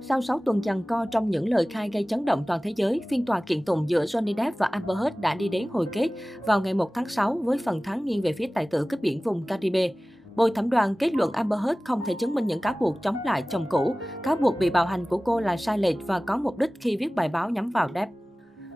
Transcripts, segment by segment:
Sau 6 tuần giằng co trong những lời khai gây chấn động toàn thế giới, phiên tòa kiện tụng giữa Johnny Depp và Amber Heard đã đi đến hồi kết vào ngày 1 tháng 6 với phần thắng nghiêng về phía tài tử cướp biển vùng Caribe. Bồi thẩm đoàn kết luận Amber Heard không thể chứng minh những cáo buộc chống lại chồng cũ. Cáo buộc bị bạo hành của cô là sai lệch và có mục đích khi viết bài báo nhắm vào Depp.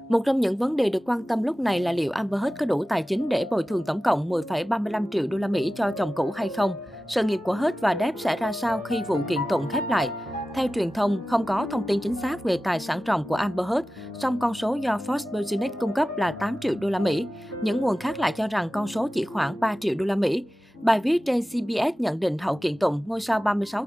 Một trong những vấn đề được quan tâm lúc này là liệu Amber Heard có đủ tài chính để bồi thường tổng cộng 10,35 triệu đô la Mỹ cho chồng cũ hay không. Sự nghiệp của Heard và Depp sẽ ra sao khi vụ kiện tụng khép lại. Theo truyền thông, không có thông tin chính xác về tài sản ròng của Amber Heard, song con số do Forbes Business cung cấp là 8 triệu đô la Mỹ. Những nguồn khác lại cho rằng con số chỉ khoảng 3 triệu đô la Mỹ. Bài viết trên CBS nhận định hậu kiện tụng, ngôi sao 36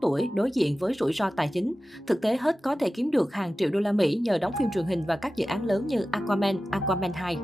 tuổi đối diện với rủi ro tài chính. Thực tế hết có thể kiếm được hàng triệu đô la Mỹ nhờ đóng phim truyền hình và các dự án lớn như Aquaman, Aquaman 2.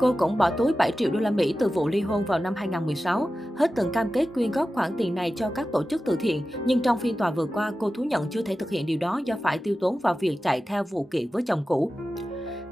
Cô cũng bỏ túi 7 triệu đô la Mỹ từ vụ ly hôn vào năm 2016. Hết từng cam kết quyên góp khoản tiền này cho các tổ chức từ thiện, nhưng trong phiên tòa vừa qua, cô thú nhận chưa thể thực hiện điều đó do phải tiêu tốn vào việc chạy theo vụ kiện với chồng cũ.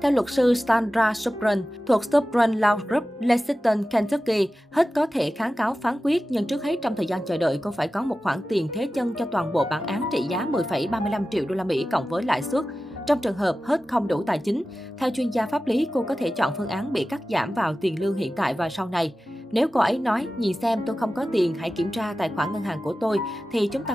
Theo luật sư Sandra Sopran thuộc Sopran Law Group, Lexington, Kentucky, hết có thể kháng cáo phán quyết, nhưng trước hết trong thời gian chờ đợi, cô phải có một khoản tiền thế chân cho toàn bộ bản án trị giá 10,35 triệu đô la Mỹ cộng với lãi suất. Trong trường hợp hết không đủ tài chính, theo chuyên gia pháp lý, cô có thể chọn phương án bị cắt giảm vào tiền lương hiện tại và sau này. Nếu cô ấy nói, nhìn xem tôi không có tiền, hãy kiểm tra tài khoản ngân hàng của tôi, thì chúng ta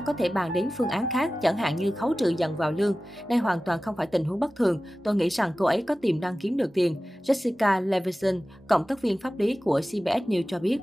có thể bàn đến phương án khác, chẳng hạn như khấu trừ dần vào lương. Đây hoàn toàn không phải tình huống bất thường. Tôi nghĩ rằng cô ấy có tiềm năng kiếm được tiền. Jessica Levison, cộng tác viên pháp lý của CBS News cho biết.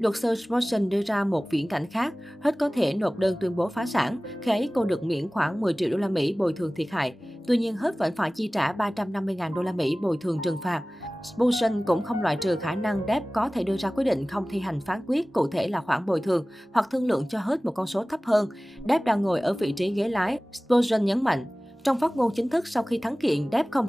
Luật sư Spurgeon đưa ra một viễn cảnh khác, hết có thể nộp đơn tuyên bố phá sản, khi ấy cô được miễn khoảng 10 triệu đô la Mỹ bồi thường thiệt hại. Tuy nhiên, hết vẫn phải chi trả 350.000 đô la Mỹ bồi thường trừng phạt. Spurgeon cũng không loại trừ khả năng Depp có thể đưa ra quyết định không thi hành phán quyết cụ thể là khoản bồi thường hoặc thương lượng cho hết một con số thấp hơn. Depp đang ngồi ở vị trí ghế lái. Spurgeon nhấn mạnh, trong phát ngôn chính thức sau khi thắng kiện, Depp không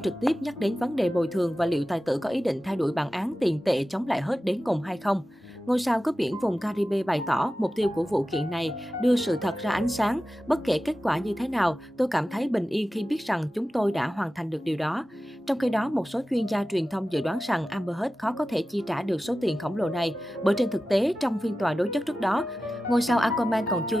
trực tiếp nhắc đến vấn đề bồi thường và liệu tài tử có ý định thay đổi bản án tiền tệ chống lại hết đến cùng hay không. Ngôi sao cướp biển vùng Caribe bày tỏ mục tiêu của vụ kiện này đưa sự thật ra ánh sáng. Bất kể kết quả như thế nào, tôi cảm thấy bình yên khi biết rằng chúng tôi đã hoàn thành được điều đó. Trong khi đó, một số chuyên gia truyền thông dự đoán rằng Amber Heard khó có thể chi trả được số tiền khổng lồ này, bởi trên thực tế, trong phiên tòa đối chất trước đó, ngôi sao Aquaman còn chưa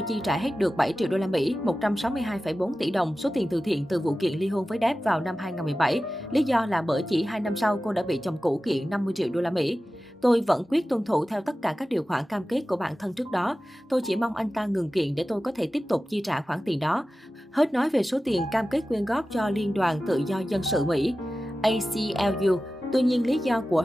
chi trả hết được 7 triệu đô la Mỹ, 162,4 tỷ đồng số tiền từ thiện từ vụ kiện ly hôn với Depp vào năm 2017. Lý do là bởi chỉ 2 năm sau cô đã bị chồng cũ kiện 50 triệu đô la Mỹ. Tôi vẫn quyết tuân thủ theo tất tất cả các điều khoản cam kết của bản thân trước đó. Tôi chỉ mong anh ta ngừng kiện để tôi có thể tiếp tục chi trả khoản tiền đó. Hết nói về số tiền cam kết quyên góp cho Liên đoàn Tự do Dân sự Mỹ. ACLU Tuy nhiên, lý do của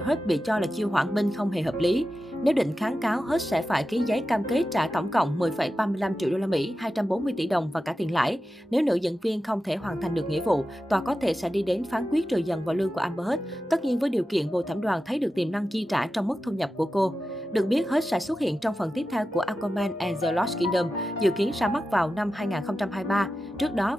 Hurt bị cho là chiêu hoãn binh không hề hợp lý. Nếu định kháng cáo, Hurt sẽ phải ký giấy cam kết trả tổng cộng 10,35 triệu đô la Mỹ, 240 tỷ đồng và cả tiền lãi. Nếu nữ diễn viên không thể hoàn thành được nghĩa vụ, tòa có thể sẽ đi đến phán quyết trừ dần vào lương của Amber Heard, tất nhiên với điều kiện bồi thẩm đoàn thấy được tiềm năng chi trả trong mức thu nhập của cô. Được biết, Hurt sẽ xuất hiện trong phần tiếp theo của Aquaman and the Lost Kingdom, dự kiến ra mắt vào năm 2023. Trước đó,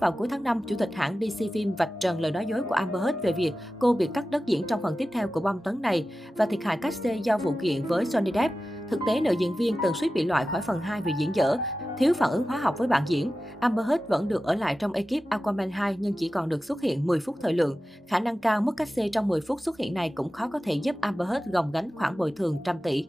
vào cuối tháng 5, chủ tịch hãng DC Film vạch trần lời nói dối của Amber Heard về việc cô bị cắt đất diễn trong phần tiếp theo của bom tấn này và thiệt hại cách xê do vụ kiện với Johnny Depp. Thực tế, nữ diễn viên từng suýt bị loại khỏi phần 2 vì diễn dở, thiếu phản ứng hóa học với bạn diễn. Amber Heard vẫn được ở lại trong ekip Aquaman 2 nhưng chỉ còn được xuất hiện 10 phút thời lượng. Khả năng cao mức cách xê trong 10 phút xuất hiện này cũng khó có thể giúp Amber Heard gồng gánh khoản bồi thường trăm tỷ.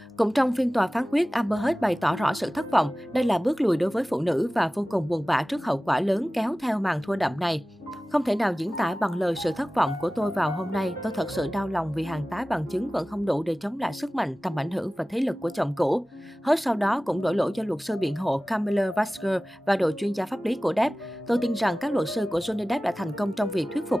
Cũng trong phiên tòa phán quyết, Amber Heard bày tỏ rõ sự thất vọng. Đây là bước lùi đối với phụ nữ và vô cùng buồn bã trước hậu quả lớn kéo theo màn thua đậm này. Không thể nào diễn tả bằng lời sự thất vọng của tôi vào hôm nay. Tôi thật sự đau lòng vì hàng tá bằng chứng vẫn không đủ để chống lại sức mạnh, tầm ảnh hưởng và thế lực của chồng cũ. Hết sau đó cũng đổ lỗi cho luật sư biện hộ Camilla Vasker và đội chuyên gia pháp lý của Depp. Tôi tin rằng các luật sư của Johnny Depp đã thành công trong việc thuyết phục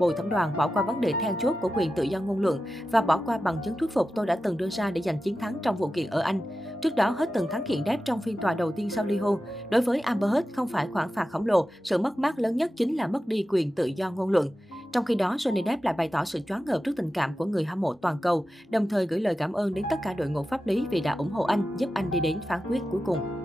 bồi thẩm đoàn bỏ qua vấn đề then chốt của quyền tự do ngôn luận và bỏ qua bằng chứng thuyết phục tôi đã từng đưa ra để giành chiến thắng trong vụ kiện ở Anh. Trước đó, hết từng thắng kiện Depp trong phiên tòa đầu tiên sau ly hôn. Đối với Amber Heard không phải khoản phạt khổng lồ, sự mất mát lớn nhất chính là mất đi quyền tự do ngôn luận. Trong khi đó, Johnny Depp lại bày tỏ sự choáng ngợp trước tình cảm của người hâm mộ toàn cầu, đồng thời gửi lời cảm ơn đến tất cả đội ngũ pháp lý vì đã ủng hộ anh, giúp anh đi đến phán quyết cuối cùng.